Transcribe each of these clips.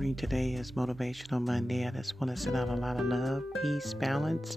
this Motivational Monday. I just want to send out a lot of love, peace, balance,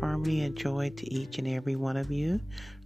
harmony, and joy to each and every one of you.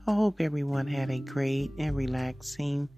I hope everyone had a great and relaxing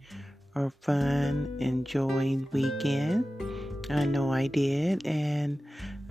or fun, enjoying weekend. I know I did, and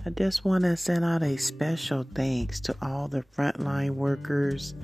I just want to send out a special thanks to all the frontline workers,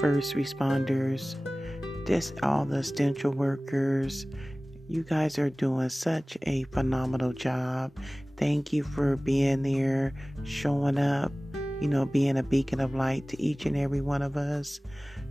first responders, just all the essential workers. You guys are doing such a phenomenal job. Thank you for being there, showing up, you know, being a beacon of light to each and every one of us.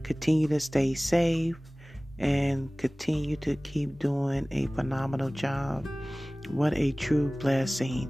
Continue to stay safe and continue to keep doing a phenomenal job. What a true blessing.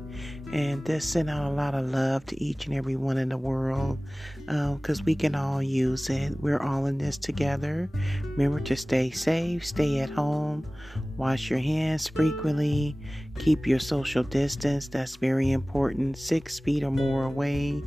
And just send out a lot of love to each and every one in the world because um, we can all use it. We're all in this together. Remember to stay safe, stay at home, wash your hands frequently, keep your social distance. That's very important. Six feet or more away.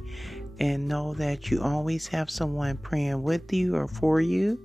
And know that you always have someone praying with you or for you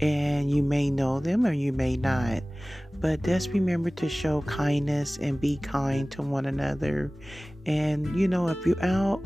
and you may know them or you may not. But just remember to show kindness and be kind to one another. And you know, if you're out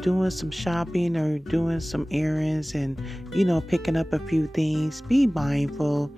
doing some shopping or doing some errands and you know, picking up a few things, be mindful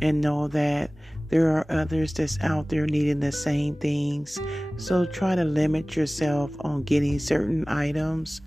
and know that there are others that's out there needing the same things. So try to limit yourself on getting certain items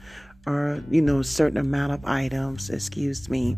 or, you know, certain amount of items, excuse me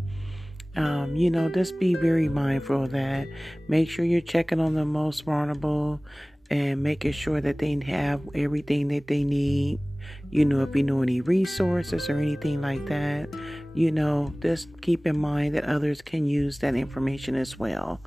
um, you know, just be very mindful of that. Make sure you're checking on the most vulnerable and making sure that they have everything that they need. You know, if you know any resources or anything like that, you know, just keep in mind that others can use that information as well.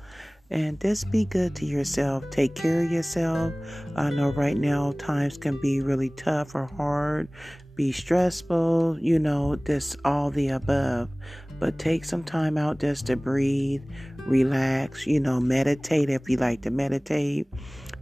And just be good to yourself. Take care of yourself. I know right now times can be really tough or hard, be stressful, you know, just all the above but take some time out just to breathe, relax, you know, meditate if you like to meditate,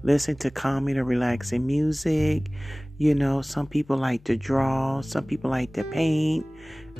listen to calming or relaxing music. You know, some people like to draw, some people like to paint,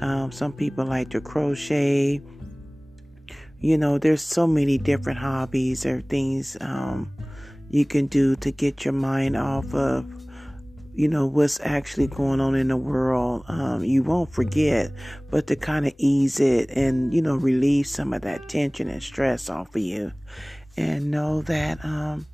um, some people like to crochet. You know, there's so many different hobbies or things um, you can do to get your mind off of you know what's actually going on in the world um, you won't forget but to kind of ease it and you know relieve some of that tension and stress off of you. And know that um,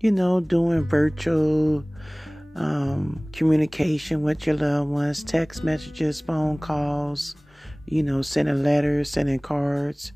you know doing virtual um, communication with your loved ones text messages phone calls you know sending letters sending cards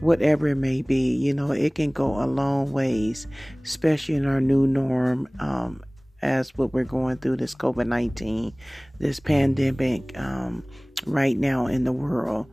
whatever it may be you know it can go a long ways especially in our new norm um, as what we're going through this COVID 19, this pandemic um, right now in the world.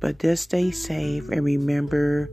But just stay safe and remember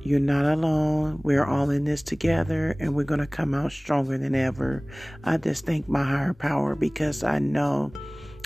you're not alone. We're all in this together and we're going to come out stronger than ever. I just thank my higher power because I know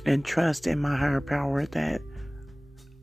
and trust in my higher power that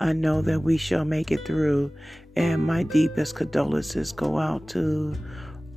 I know that we shall make it through. And my deepest condolences go out to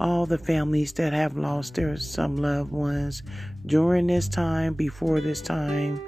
all the families that have lost their some loved ones during this time, before this time,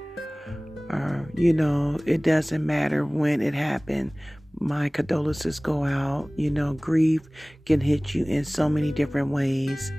or you know, it doesn't matter when it happened. My condolences go out. You know, grief can hit you in so many different ways.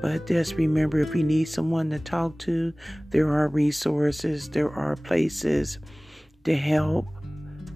But just remember if you need someone to talk to, there are resources, there are places to help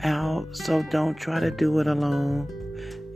out. So don't try to do it alone.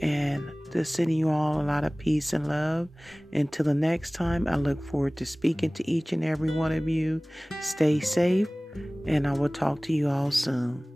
And just sending you all a lot of peace and love. Until the next time, I look forward to speaking to each and every one of you. Stay safe, and I will talk to you all soon.